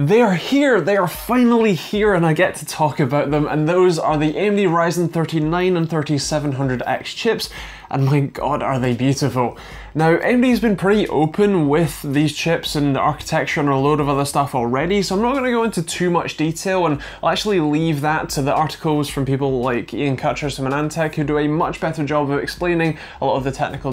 They are here, they are finally here and I get to talk about them and those are the AMD Ryzen 39 and 3700X chips and my god are they beautiful. Now AMD's been pretty open with these chips and the architecture and a load of other stuff already so I'm not going to go into too much detail and I'll actually leave that to the articles from people like Ian Cutress from AnandTech who do a much better job of explaining a lot of the technical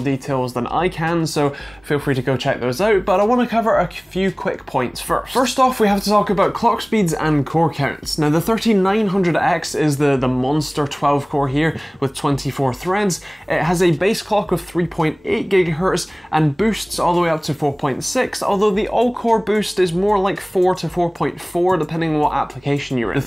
details than I can so feel free to go check those out but I want to cover a few quick points first. First off we have to talk about clock speeds and core counts. Now the 3900X is the, the monster 12 core here with 24 threads. It has a a base clock of 3.8 GHz and boosts all the way up to 4.6, although the all-core boost is more like 4 to 4.4 depending on what application you're in. The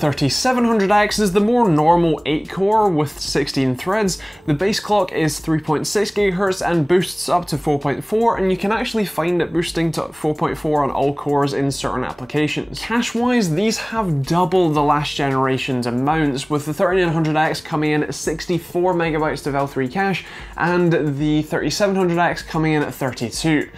3700X is the more normal 8-core with 16 threads. The base clock is 3.6 GHz and boosts up to 4.4 and you can actually find it boosting to 4.4 on all cores in certain applications. Cache-wise, these have double the last generation's amounts, with the 3900X coming in at 64 megabytes of L3 cache and the 3700X coming in at 32.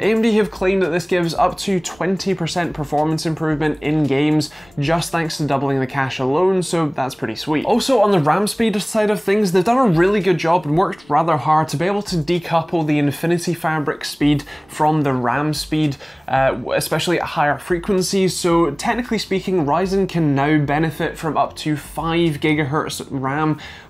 AMD have claimed that this gives up to 20% performance improvement in games just thanks to doubling the cache alone, so that's pretty sweet. Also on the RAM speed side of things, they've done a really good job and worked rather hard to be able to decouple the Infinity Fabric speed from the RAM speed, uh, especially at higher frequencies, so technically speaking, Ryzen can now benefit from up to 5 gigahertz RAM,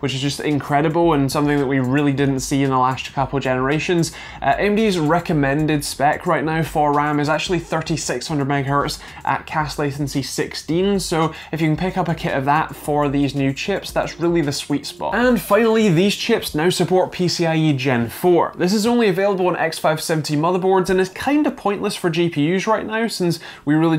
which is just incredible and something that we really didn't see in the last couple generations. Uh, AMD's recommended spec right now for RAM is actually 3600 MHz at CAS latency 16, so if you can pick up a kit of that for these new chips, that's really the sweet spot. And finally, these chips now support PCIe Gen 4. This is only available on X570 motherboards and is kind of pointless for GPUs right now since we really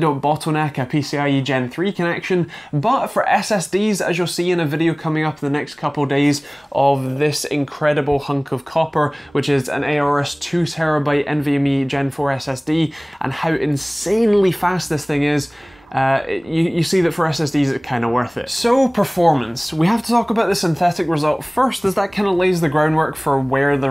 don't bottleneck a PCIe Gen 3 connection, but for SSDs, as you'll see in a video coming up in the next couple days of this incredible hunk of copper, which is an Aorus 2 terabyte NVMe Gen 4 SSD and how insanely fast this thing is, uh, you, you see that for SSDs it's kind of worth it. So performance, we have to talk about the synthetic result first as that kind of lays the groundwork for where the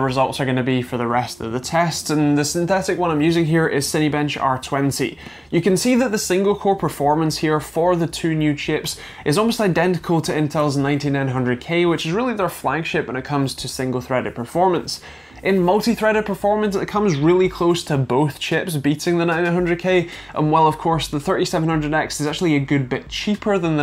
results are going to be for the rest of the tests and the synthetic one I'm using here is Cinebench R20. You can see that the single core performance here for the two new chips is almost identical to Intel's 9900K which is really their flagship when it comes to single threaded performance. In multi-threaded performance, it comes really close to both chips beating the 9900K, and while of course the 3700X is actually a good bit cheaper than the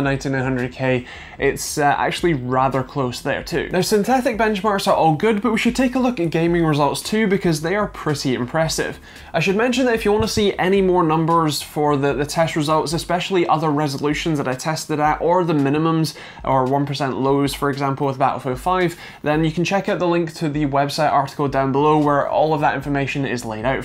9900K, it's uh, actually rather close there too. Now synthetic benchmarks are all good, but we should take a look at gaming results too because they are pretty impressive. I should mention that if you want to see any more numbers for the, the test results, especially other resolutions that I tested at, or the minimums, or 1% lows for example with Battlefield 5, then you can check out the link to the website article down below where all of that information is laid out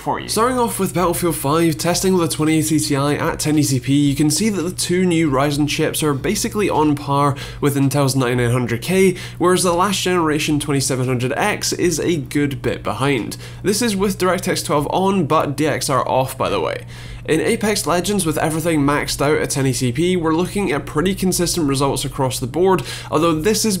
for you. Starting off with Battlefield 5, testing with the 2080 Ti at 1080p, you can see that the two new Ryzen chips are basically on par with Intel's 9900K, whereas the last generation 2700X is a good bit behind. This is with DirectX 12 on, but DXR off by the way. In Apex Legends, with everything maxed out at 1080p, we're looking at pretty consistent results across the board, although this is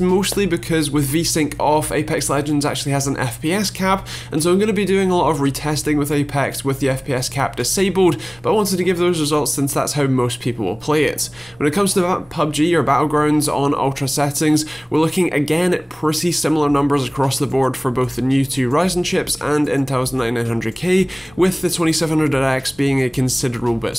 mostly because with VSync off, Apex Legends actually has an FPS cap, and so I'm going to be doing a lot of retesting with Apex with the FPS cap disabled, but I wanted to give those results since that's how most people will play it. When it comes to PUBG or Battlegrounds on ultra settings, we're looking again at pretty similar numbers across the board for both the new two Ryzen chips and Intel's 9900K, with the 2700X being a consistent considerable bit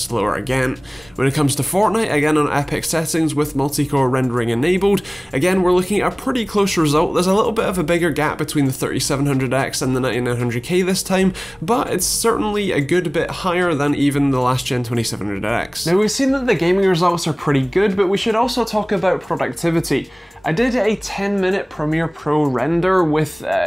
slower again. When it comes to Fortnite, again on Epic settings with multi-core rendering enabled, again we're looking at a pretty close result. There's a little bit of a bigger gap between the 3700X and the 9900K this time, but it's certainly a good bit higher than even the last gen 2700X. Now we've seen that the gaming results are pretty good, but we should also talk about productivity. I did a 10 minute Premiere Pro render with uh,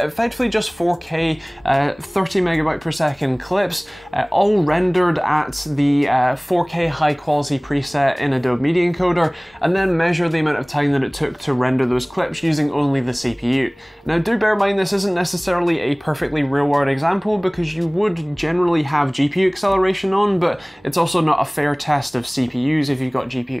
effectively just 4K, uh, 30 megabyte per second clips, uh, all rendered at the 4K uh, high quality preset in Adobe Media Encoder, and then measure the amount of time that it took to render those clips using only the CPU. Now do bear in mind this isn't necessarily a perfectly real world example because you would generally have GPU acceleration on, but it's also not a fair test of CPUs if you've got GPU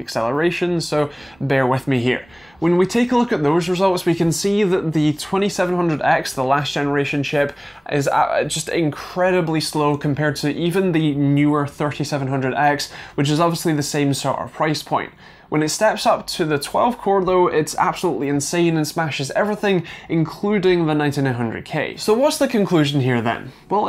acceleration, so bear with me here. When we take a look at those results, we can see that the 2700X, the last generation chip, is uh, just incredibly slow compared to even the newer 3700X, which is obviously the same sort of price point. When it steps up to the 12 core though, it's absolutely insane and smashes everything, including the 9900K. So what's the conclusion here then? Well,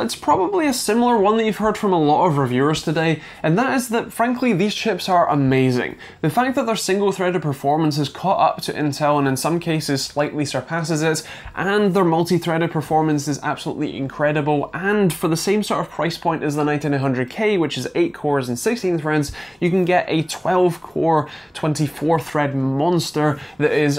it's probably a similar one that you've heard from a lot of reviewers today, and that is that frankly these chips are amazing. The fact that their single-threaded performance has caught up to Intel and in some cases slightly surpasses it, and their multi-threaded performance is absolutely incredible, and for the same sort of price point as the 9900K, which is 8 cores and 16 threads, you can get a 12 core 24 thread monster that is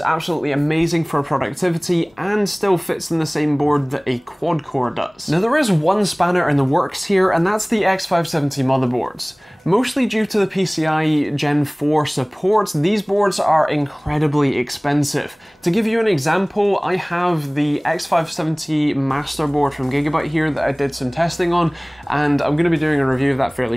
absolutely amazing for productivity and still fits in the same board that a quad core does. Now there is one spanner in the works here and that's the X570 motherboards. Mostly due to the PCI Gen 4 support, these boards are incredibly expensive. To give you an example, I have the X570 master board from Gigabyte here that I did some testing on, and I'm going to be doing a review of that fairly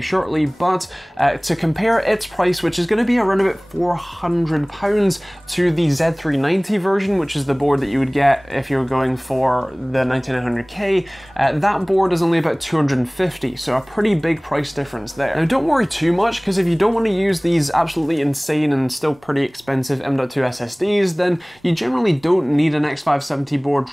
shortly, but uh, to compare its price, which is going to be around about £400 to the Z390 version, which is the board that you would get if you were going for the 9900K, uh, that board is only about 250 so a pretty big price difference there. Now don't worry too much because if you don't want to use these absolutely insane and still pretty expensive M.2 SSDs, then you generally don't need an X570 board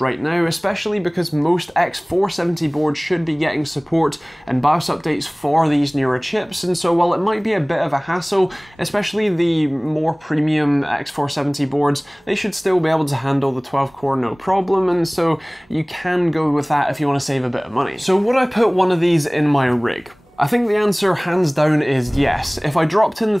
right now, especially because most X470 boards should be getting support and BIOS updates for these newer chips, and so while it might be a bit of a hassle, especially the more premium X470 boards, they should still be able to handle the 12 core no problem, and so you can go with that if you want to save a bit of money. So would I put one of these in my rig? I think the answer hands down is yes. If I dropped in the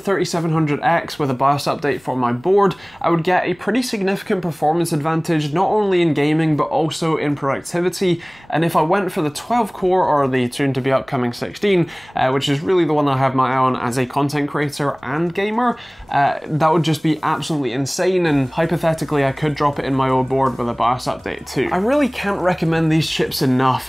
3700X with a BIOS update for my board, I would get a pretty significant performance advantage not only in gaming but also in productivity, and if I went for the 12 core or the soon to be upcoming 16, uh, which is really the one I have my eye on as a content creator and gamer, uh, that would just be absolutely insane and hypothetically I could drop it in my old board with a BIOS update too. I really can't recommend these chips enough,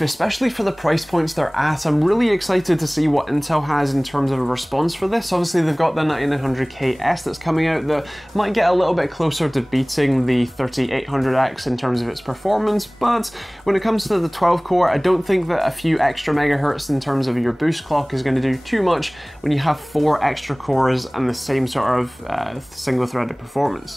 especially for the price points they're at. I'm really excited to see see what Intel has in terms of a response for this. Obviously they've got the 9900KS that's coming out that might get a little bit closer to beating the 3800X in terms of its performance, but when it comes to the 12 core, I don't think that a few extra megahertz in terms of your boost clock is going to do too much when you have four extra cores and the same sort of uh, single threaded performance.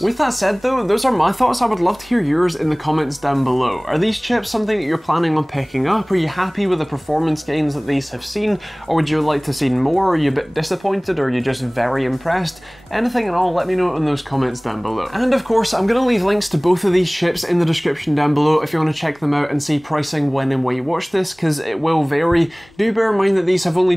With that said though, those are my thoughts. I would love to hear yours in the comments down below. Are these chips something that you're planning on picking up? Are you happy with the performance gains that these have seen? Or or would you like to see more? Are you a bit disappointed? Or are you just very impressed? Anything at all, let me know in those comments down below. And of course, I'm going to leave links to both of these chips in the description down below if you want to check them out and see pricing when and where you watch this, because it will vary. Do bear in mind that these have only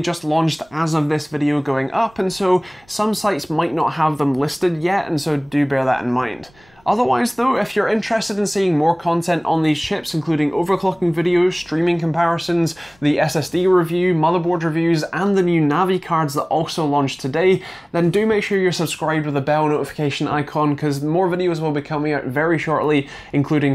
just launched as of this video going up, and so some sites might not have them listed yet, and so do bear that in mind. Otherwise though, if you're interested in seeing more content on these chips, including overclocking videos, streaming comparisons, the SSD review, motherboard reviews, and the new Navi cards that also launched today, then do make sure you're subscribed with the bell notification icon because more videos will be coming out very shortly, including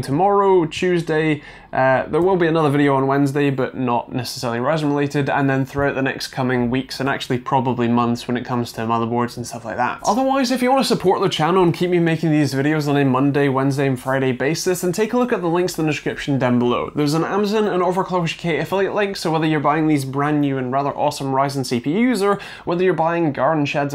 tomorrow, Tuesday, uh, there will be another video on Wednesday, but not necessarily Ryzen related, and then throughout the next coming weeks, and actually probably months when it comes to motherboards and stuff like that. Otherwise, if you want to support the channel and keep me making these videos on Monday, Wednesday, and Friday basis, then take a look at the links in the description down below. There's an Amazon and Overclock affiliate link, so whether you're buying these brand new and rather awesome Ryzen CPUs, or whether you're buying garden sheds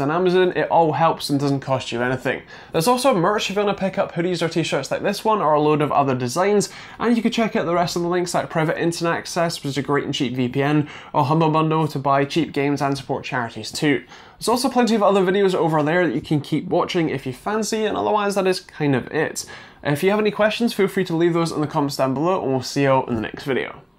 on Amazon, it all helps and doesn't cost you anything. There's also merch if you want to pick up hoodies or t-shirts like this one, or a load of other designs, and you can check out the rest of the links like private internet access, which is a great and cheap VPN, or Humble Bundle to buy cheap games and support charities too. There's also plenty of other videos over there that you can keep watching if you fancy, and otherwise that is kind of it. If you have any questions, feel free to leave those in the comments down below, and we'll see you in the next video.